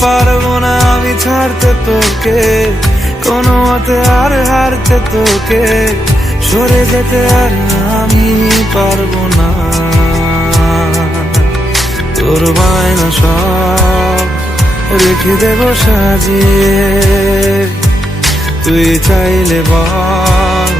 পারব না আমি ছাড়তে তোকে। কোনো মতে আর হারতে তোকে। সরে যেতে আর আমি পারব না। তোর বায়না সব রেখে দেব সাজিয়ে। তুই চাইলে বল,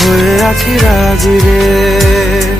হয়ে আছি রাজি রে।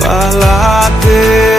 পালাতে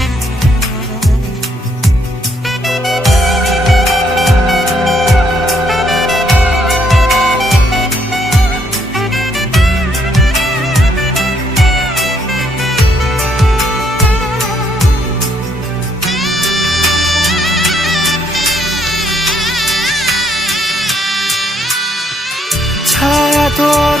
তোর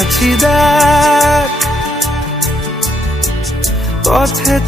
আছি দেখ।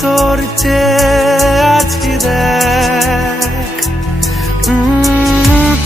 তোর চেয়ে আছি দেখ।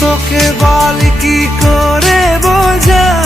তোকে বল কি করে বোঝাই?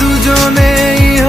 দুজনেই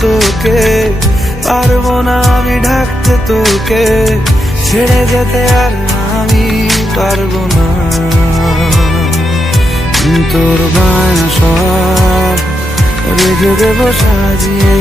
তোকে। পারব না আমি ঢাকতে তোকে, ছেড়ে যেতে আর আমি পারব না। তোর বায়না সব রেখে দেব সাজিয়ে।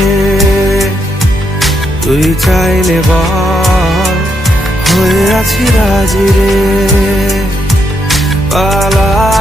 তুই চাইলে বল, হয়ে আছি রাজি রে। পালাতে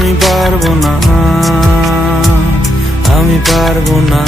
আমি পারব না আমি পারব না।